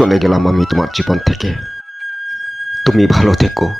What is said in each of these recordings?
চলে গেলাম আমি তোমার জীবন থেকে। তুমি ভালো থেকো।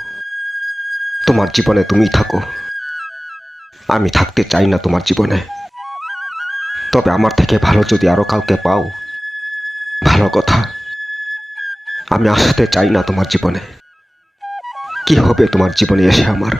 তোমার জীবনে তুমি থাকো। আমি থাকতে চাই না তোমার জীবনে। তবে আমার থেকে ভালো যদি আরও কাউকে পাও, ভালো কথা। আমি আসতে চাই না তোমার জীবনে। কি হবে তোমার জীবনে এসে আমার?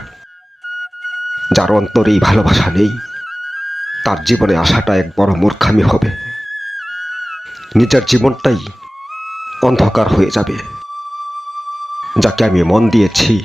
যার অন্তরেই ভালোবাসা নেই, তার জীবনে আসাটা এক বড় মূর্খামি হবে। নিজের জীবনটাই অন্ধকার হয়ে যাবে। যাকে আমি মন দিয়েছি,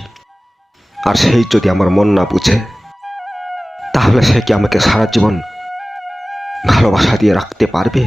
আর সেই যদি আমার মন না বুঝে, তাহলে সে কি আমাকে সারা জীবন ভালোবাসা দিয়ে রাখতে পারবে?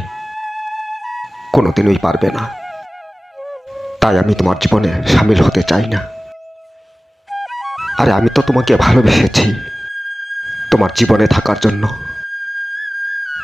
কোনোদিনই পারবে না। তাই আমি তোমার জীবনে সামিল হতে চাই না। আরে আমি তো তোমাকে ভালোবেসেছি তোমার জীবনে থাকার জন্য।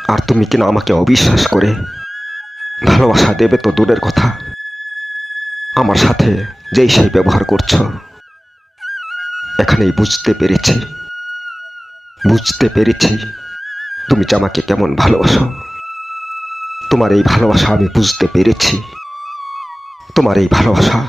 আর তুমি কিনা আমাকে অবিশ্বাস করে ভালোবাসা দেবে তো দূরের কথা। আমার সাথে যেই সেই ব্যবহার করছ। এখানেই বুঝতে পেরেছি। বুঝতে পেরেছি। তুমি যে আমাকে কেমন ভালোবাসো। তোমার এই ভালোবাসা আমি বুঝতে পেরেছি। তোমার এই ভালোবাসা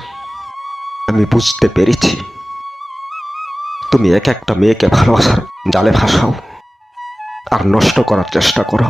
আমি বুঝতে পেরেছি। তুমি এক একটা মেয়েকে ভালোবাসার জালে ভাসাও আর নষ্ট করার চেষ্টা করো।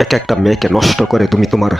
এক একটা মেয়েকে নষ্ট করে তুমি তোমার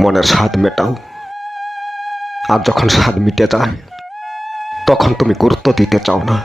মনের স্বাদ মেটাও। আর যখন স্বাদ মিটে যায়, তখন তুমি গুরুত্ব দিতে চাও না।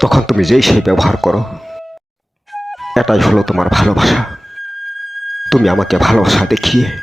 তখন তুমি যেই সেই ব্যবহার করো। এটাই হলো তোমার ভালোবাসা। তুমি আমাকে ভালোবাসা দেখিয়ে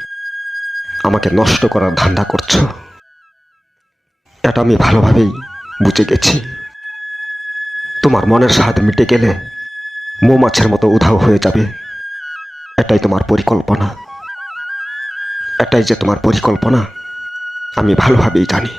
আমাকে নষ্ট করার ধান্দা করছ। এটা আমি ভালোভাবেই বুঝে গেছি। তোমার মনের স্বাদ মিটে গেলে মৌমাছের মতো উধাও হয়ে যাবে। এটাই তোমার পরিকল্পনা। এটাই যে তোমার পরিকল্পনা আমি ভালোভাবেই জানি।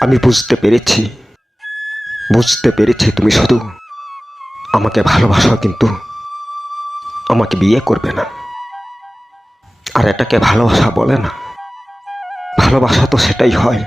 আমি বুঝতে পেরেছি। বুঝতে পেরেছি তুমি শুধু আমাকে ভালোবাসো কিন্তু আমাকে বিয়ে করবে না। আর এটাকে ভালোবাসা বলে না। ভালোবাসা তো সেটাই হয়,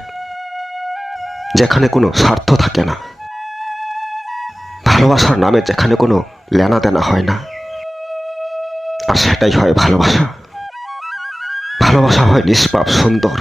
যেখানে কোনো স্বার্থ থাকে না। ভালোবাসার নামে যেখানে কোনো লেনা দেনা হয় না। আর সেটাই হয় ভালোবাসা। ভালোবাসা হয় নিষ্পাপ, সুন্দর।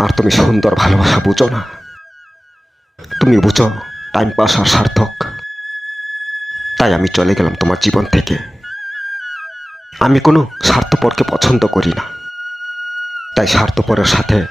আর তুমি সুন্দর ভালোবাসা বুঝো না। তুমি বুঝো টাইম পাস আর সার্থক। তাই আমি চলে গেলাম তোমার জীবন থেকে। আমি কোনো স্বার্থপরকে পছন্দ করি না। তাই স্বার্থপরের সাথে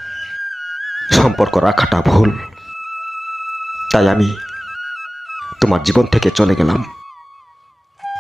সম্পর্ক রাখাটা ভুল। তাই আমি তোমার জীবন থেকে চলে গেলাম।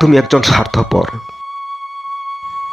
তুমি একজন স্বার্থপর।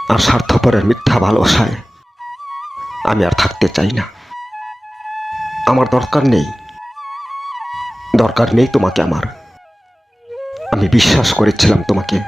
আর স্বার্থপরের মিথ্যা ভালোবাসায় আমি আর থাকতে চাই না। আমার দরকার নেই। দরকার নেই তোমাকে আমার। আমি বিশ্বাস করেছিলাম তোমাকে।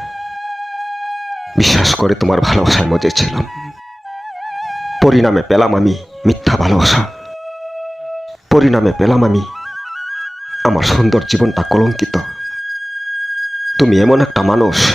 বিশ্বাস করে তোমার ভালোবাসায় মজেছিলাম। পরিণামে পেলাম আমি মিথ্যা ভালোবাসা। পরিণামে পেলাম আমি আমার সুন্দর জীবনটা কলঙ্কিত। তুমি এমন একটা মানুষ।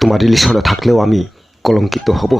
তোমার রিলেশনে থাকলেও আমি কলঙ্কিত হব।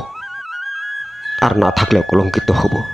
আর না থাকলেও কলঙ্কিত হব।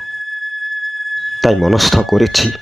তাই মনস্থ করেছি,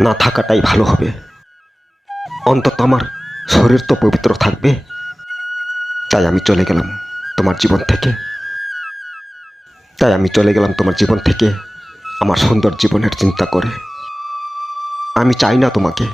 না থাকাটাই ভালো হবে। অন্তত আমার শরীর তো পবিত্র থাকবে। তাই আমি চলে গেলাম তোমার জীবন থেকে। তাই আমি চলে গেলাম তোমার জীবন থেকে, আমার সুন্দর জীবনের চিন্তা করে। আমি চাই না তোমাকে,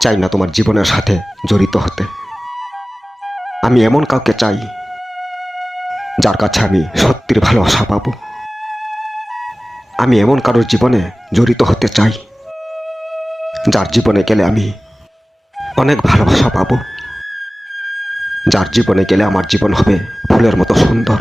চাই না তোমার জীবনের সাথে জড়িত হতে। আমি এমন কাউকে চাই যার কাছে আমি সত্যির ভালোবাসা পাবো। আমি এমন কারোর জীবনে জড়িত হতে চাই, যার জীবনে গেলে আমি অনেক ভালোবাসা পাব। যার জীবনে গেলে আমার জীবন হবে ফুলের মতো সুন্দর।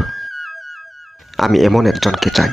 আমি এমন একজনকে চাই,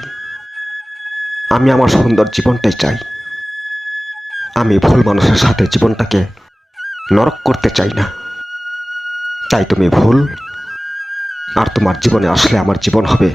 আমি আমার সুন্দর জীবনটাই চাই। আমি ভুল মানুষের সাথে জীবনটাকে নরক করতে চাই না। তাই তুমি ভুল আর তোমার জীবনে আসলে আমার জীবন হবে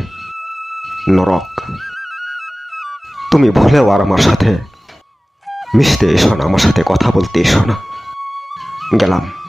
নরক। তুমি ভুলেও আর আমার সাথে মিশতে এসো না, আমার সাথে কথা বলতে এসো না। গেলাম।